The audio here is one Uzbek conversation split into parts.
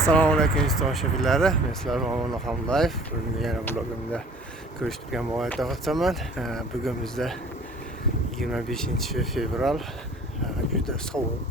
assalomu alaykum ish tomoshabinlari men sizlar bilan hamlayev bugungi yana blogimda ko'rishib turgan muvayyat xohlaman bugun bizda 25 fevral juda sovuq.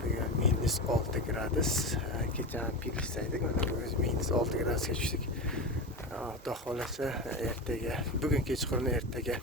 Bugun minus 6 gradus. Kecha ham plyus edik mana bugun minus 6 gradusga tushdik. Xudo xohlasa ertaga bugun kechqurun ertaga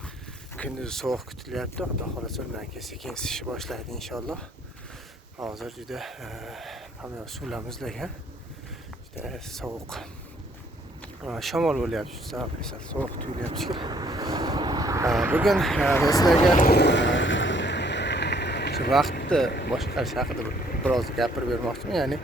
kunduzi sovuq kutilyapti. Xudo xohlasa undan keyin sekin isish boshlaydi inshaalloh. Hozir juda e, hamma suvlar muzlagan juda sovuq E, shamol bo'lyapti shu sababli sal sovuq tuyulyapti shekilli E, bugun e, sizlarga e, shu vaqtni boshqarish haqida bir- biroz gapirib bermoqchiman ya'ni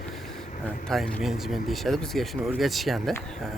e, time management deyishadi bizga shuni o'rgatishganda E,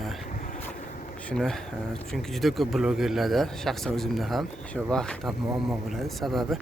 shuni e, chunki juda ko'p blogerlarda shaxsan o'zimda ham o'sha vaqtda muammo bo'ladi. Sababi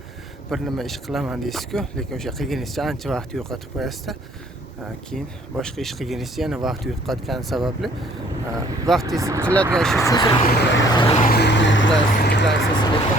bir nima ish qilaman deysizku lekin o'sha qilganingizcha ancha vaqt yo'qotib qo'yasizda. E, keyin boshqa ish qilganingizcha yana vaqt yo'qotgani sababli e, vaqtingiz qiladigan ishingiz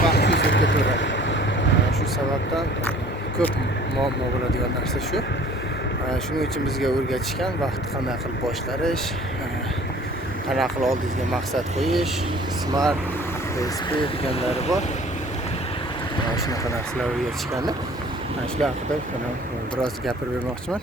vaqtingiz ketaveradi shu sababdan ko'p muammo bo'ladigan narsa shu. Shuning uchun bizga o'rgatishgan vaqtni qanday qilib boshqarish e, qanaqa qilib oldingizga maqsad qo'yish smart psp deganlari bor. Mana shunaqa narsalar o'rgatishganda mana shular haqida biroz gapirib bermoqchiman.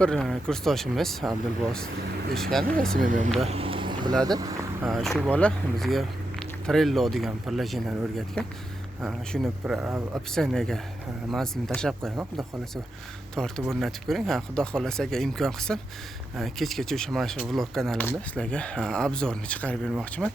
Bir e, kursdoshimiz abdulbos eshitgani smm unda biladi. Shu bola bizga trello degan приложениyani o'rgatgan. Shuni bir описаниеga manzilni tashlab qo'yaman xudo xohlasa tortib o'rnatib ko'ring. Ha xudo xohlasa agar imkon qilsam kechgacha o'sha mana shu vlog kanalimda sizlarga obzorni chiqarib bermoqchiman.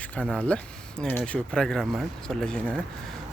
Shu kanalni e, shu programmani приложениeni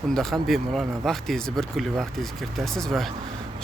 unda ham bemalol vaqtingizni bir kunlik vaqtingizni kiritasiz va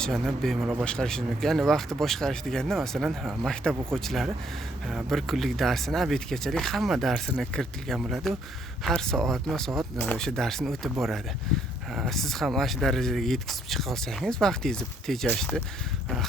o'shani bemalol boshqarishingiz mumkin. Ya'ni vaqtni boshqarish deganda masalan maktab o'quvchilari bir kunlik darsini obedgachalik hamma darsini kiritilgan bo'ladi har soatma soat e, o'sha darsni o'tib boradi. Siz ham mana shu darajaga yetkazib chiqa olsangiz vaqtingizni tejashni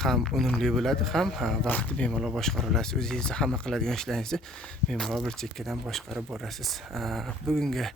ham unumli bo'ladi ham vaqtni bemalol boshqara olasiz. O'zingizni hamma qiladigan ishlaringizni bemalol bir chekkadan boshqarib borasiz. Bugungi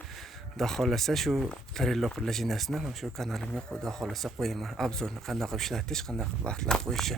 xudo xohlasa shu trello приложениесini shu kanalimga xudo xohlasa qo'yaman obzorni qanday qilib ishlatish qanday qilib vaqtlar qo'yishi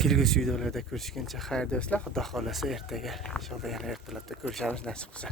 kelgusi videolarda ko'rishguncha xayr do'stlar xudo xohlasa ertaga inshaalloh yana ertalabda ko'rishamiz nasib qilsa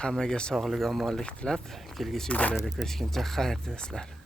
hammaga sog'lik omonlik tilab kelgusi videolarda ko'rishguncha xayr do'stlar